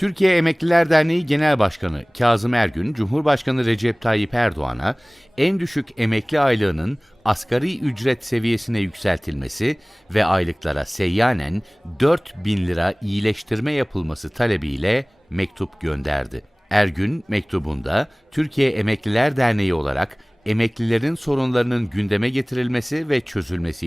Türkiye Emekliler Derneği Genel Başkanı Kazım Ergün, Cumhurbaşkanı Recep Tayyip Erdoğan'a en düşük emekli aylığının asgari ücret seviyesine yükseltilmesi ve aylıklara seyyanen 4 bin lira iyileştirme yapılması talebiyle mektup gönderdi. Ergün mektubunda Türkiye Emekliler Derneği olarak emeklilerin sorunlarının gündeme getirilmesi ve çözülmesi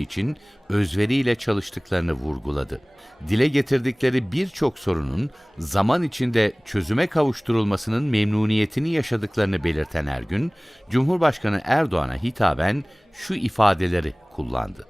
için özveriyle çalıştıklarını vurguladı. Dile getirdikleri birçok sorunun zaman içinde çözüme kavuşturulmasının memnuniyetini yaşadıklarını belirten Ergün, Cumhurbaşkanı Erdoğan'a hitaben şu ifadeleri kullandı.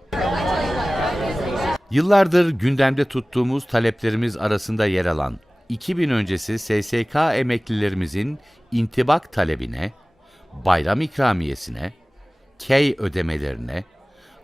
Yıllardır gündemde tuttuğumuz taleplerimiz arasında yer alan 2000 öncesi SSK emeklilerimizin intibak talebine, bayram ikramiyesine, key ödemelerine,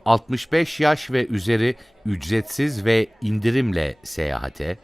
65 yaş ve üzeri ücretsiz ve indirimle seyahate,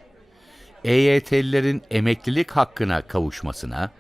EYT'lilerin emeklilik hakkına kavuşmasına,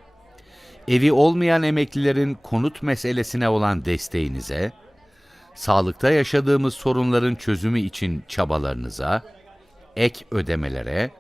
evi olmayan emeklilerin konut meselesine olan desteğinize, sağlıkta yaşadığımız sorunların çözümü için çabalarınıza, ek ödemelere,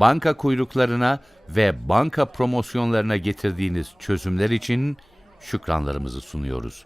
banka kuyruklarına ve banka promosyonlarına getirdiğiniz çözümler için şükranlarımızı sunuyoruz.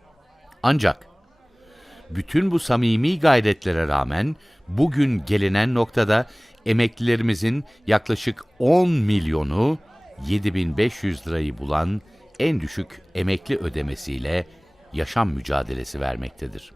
Ancak bütün bu samimi gayretlere rağmen bugün gelinen noktada emeklilerimizin yaklaşık 10 milyonu 7500 lirayı bulan en düşük emekli ödemesiyle yaşam mücadelesi vermektedir.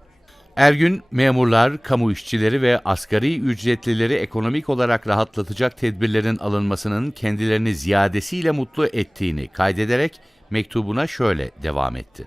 Ergün, memurlar, kamu işçileri ve asgari ücretlileri ekonomik olarak rahatlatacak tedbirlerin alınmasının kendilerini ziyadesiyle mutlu ettiğini kaydederek mektubuna şöyle devam etti.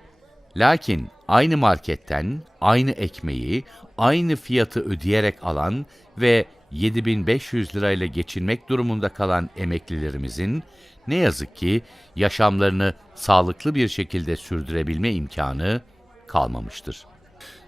Lakin aynı marketten aynı ekmeği aynı fiyatı ödeyerek alan ve 7500 lirayla geçinmek durumunda kalan emeklilerimizin ne yazık ki yaşamlarını sağlıklı bir şekilde sürdürebilme imkanı kalmamıştır.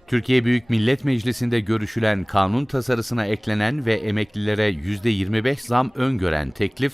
Türkiye Büyük Millet Meclisi'nde görüşülen kanun tasarısına eklenen ve emeklilere %25 zam öngören teklif,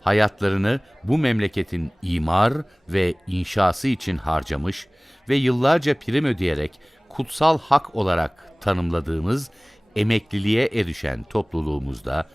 hayatlarını bu memleketin imar ve inşası için harcamış ve yıllarca prim ödeyerek kutsal hak olarak tanımladığımız emekliliğe erişen topluluğumuzda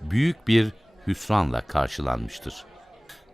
büyük bir hüsranla karşılanmıştır.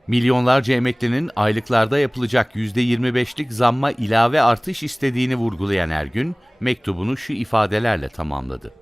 Milyonlarca emeklinin aylıklarda yapılacak %25'lik zamma ilave artış istediğini vurgulayan Ergün, mektubunu şu ifadelerle tamamladı.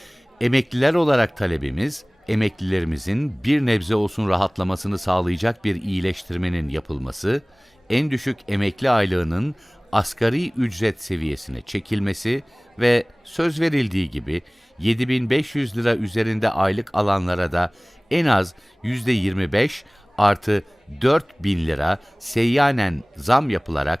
Emekliler olarak talebimiz, emeklilerimizin bir nebze olsun rahatlamasını sağlayacak bir iyileştirmenin yapılması, en düşük emekli aylığının asgari ücret seviyesine çekilmesi ve söz verildiği gibi 7500 lira üzerinde aylık alanlara da en az %25 artı 4000 lira seyyanen zam yapılarak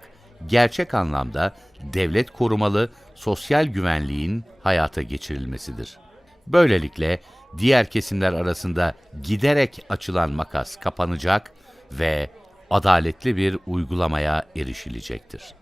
gerçek anlamda devlet korumalı sosyal güvenliğin hayata geçirilmesidir. Böylelikle diğer kesimler arasında giderek açılan makas kapanacak ve adaletli bir uygulamaya erişilecektir.